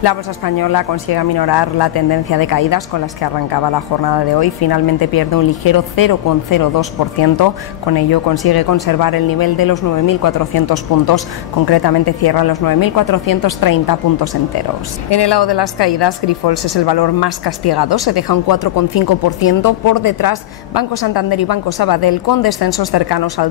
La bolsa española consigue aminorar la tendencia de caídas con las que arrancaba la jornada de hoy. Finalmente pierde un ligero 0,02%. Con ello consigue conservar el nivel de los 9.400 puntos. Concretamente cierran los 9.430 puntos enteros. En el lado de las caídas, Grifols es el valor más castigado. Se deja un 4,5%. Por detrás, Banco Santander y Banco Sabadell con descensos cercanos al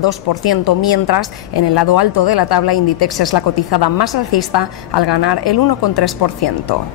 2%. Mientras en el lado alto de la tabla, Inditex es la cotizada más alcista al ganar el 1,3%.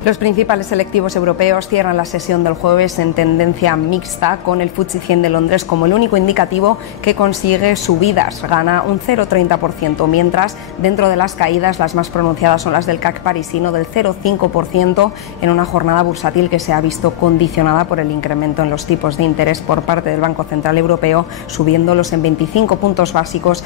Los principales selectivos europeos cierran la sesión del jueves en tendencia mixta con el FTSE 100 de Londres como el único indicativo que consigue subidas, gana un 0,30%, mientras dentro de las caídas las más pronunciadas son las del CAC parisino del 0,5% en una jornada bursátil que se ha visto condicionada por el incremento en los tipos de interés por parte del Banco Central Europeo, subiéndolos en 25 puntos básicos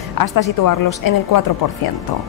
hasta situarlos en el 4%.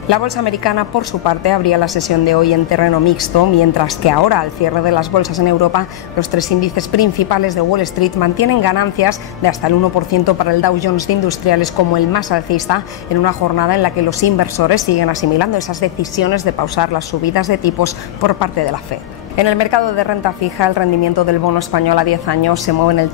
La bolsa americana, por su parte, abría la sesión de hoy en terreno mixto mientras que ahora, al cierre de las bolsas en Europa, los tres índices principales de Wall Street mantienen ganancias de hasta el 1% para el Dow Jones de Industriales como el más alcista en una jornada en la que los inversores siguen asimilando esas decisiones de pausar las subidas de tipos por parte de la Fed. En el mercado de renta fija, el rendimiento del bono español a 10 años se mueve en el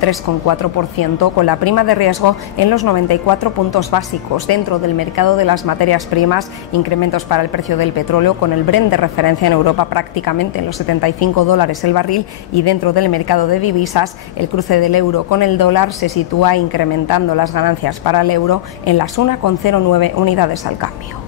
3,4%, con la prima de riesgo en los 94 puntos básicos. Dentro del mercado de las materias primas, incrementos para el precio del petróleo, con el Brent de referencia en Europa prácticamente en los 75 dólares el barril. Y dentro del mercado de divisas, el cruce del euro con el dólar se sitúa incrementando las ganancias para el euro en las 1,09 unidades al cambio.